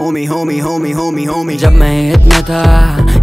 होमी होमी होमी होमी होमी जब मैं में था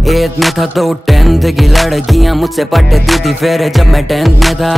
एथ में था तो टेंथ की लड़कियाँ मुझसे पटती थी फिर जब मैं टेंथ में था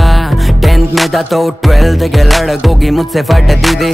टेंथ में था तो ट्वेल्थ के लड़कों की मुझसे फटती थी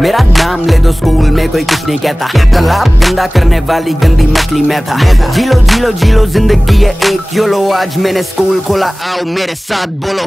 मेरा नाम ले दो स्कूल में कोई कुछ नहीं कहता तालाब गंदा करने वाली गंदी मछली मैं था जीलो जीलो जीलो ज़िंदगी है एक योलो आज मैंने स्कूल खोला आओ मेरे साथ बोलो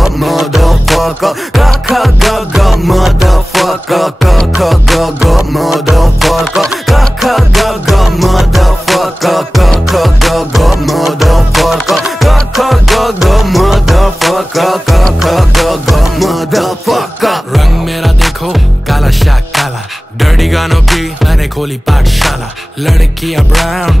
motherfucker Ka ga ga motherfucker Ka ka ga ga motherfucker Ka ka ga ga motherfucker Ka ka ga ga motherfucker Ka ka ga ga motherfucker Ka ka ga ga motherfucker रंग मेरा देखो काला शाह काला डर्टी गानों की मैंने खोली पाठशाला लड़कियाँ ब्राउन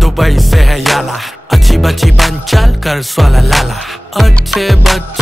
दुबई से है याला अच्छी बच्ची बन कर स्वाला लाला अच्छे बच्चे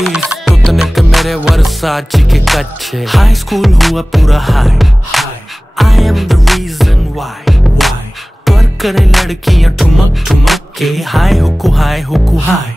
हो फ़ीस उतने के मेरे वर्षाची के कच्चे। हाई स्कूल हुआ पूरा high high I am the reason why why पर करे लड़कियाँ ठुमक ठुमक के। हाय हुकू हाय हुकू हाय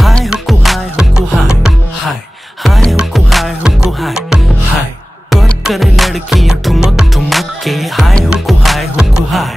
हाय हुकू हाय हुकू हाय हाय हाय हुकू हाय हुकू हाय हाय पर करे लड़कियाँ ठुमक ठुमक के। हाय हुकू हाय हुकू हाय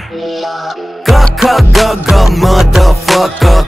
Ka ka, ga ga, motherfucker.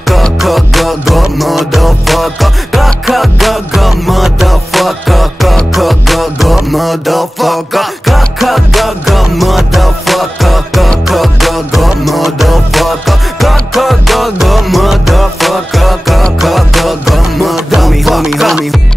Ka ga ga motherfucker Ka ka ga ga motherfucker Ka ka ga ga motherfucker Ka ka ga ga motherfucker Ka ka ga ga motherfucker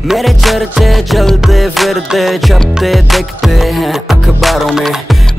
मेरे चर्चे चलते फिरते छपते दिखते हैं अखबारों में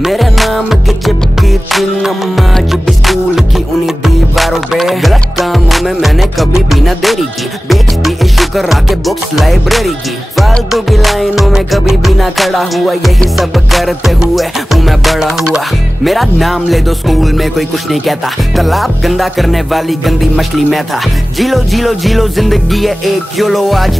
मेरे नाम की चिपकी चिंगम आज भी स्कूल की उन्हीं दीवारों पे गलत कामों में मैंने कभी भी न देरी की बेच दी इशू करा के बुक्स लाइब्रेरी की। फालतू की लाइनों में कभी भी ना खड़ा हुआ, यही सब करते हुए हूँ मैं बड़ा हुआ। मेरा नाम ले दो स्कूल में, कोई कुछ नहीं कहता। तालाब गंदा करने वाली गंदी मछली मैं था। जीलो जीलो जीलो, ज़िंदगी है एक। योलो, आज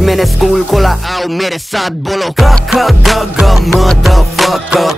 मैंने स्कूल खोला, आओ मेरे साथ बोलो। motherfucker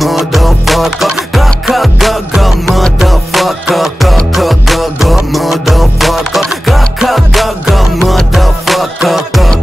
motherfucker motherfucker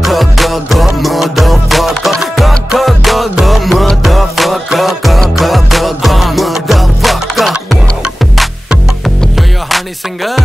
go go go motherfucker go go go go motherfucker go go go go motherfucker Yo yo honey singer.